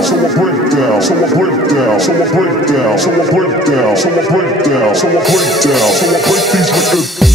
breakdown, so a breakdown, so a breakdown, so a breakdown, so a breakdown, so a breakdown, so a breakdown, so I break these niggas.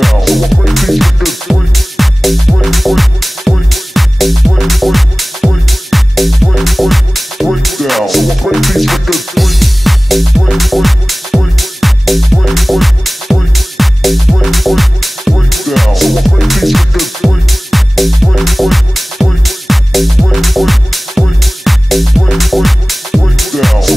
girl.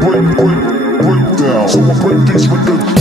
break, break. Who break this with the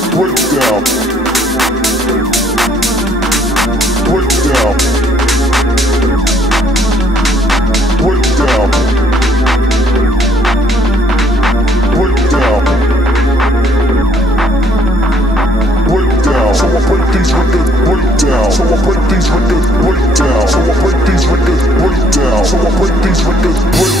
break these records, break down. So I break these records, break down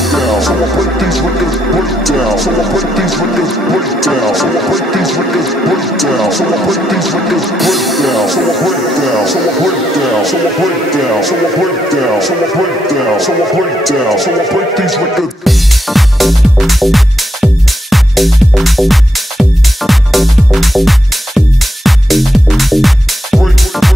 breakdown. So I break these records breakdown. So I break these records breakdown. So I break these records breakdown. So I break down. So I break down. So I break down. So I break down. So I break down. So I break down. So I break these records.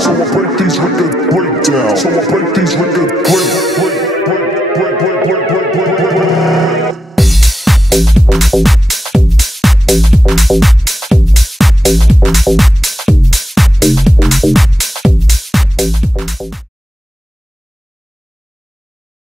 So I break these records, break down. So I break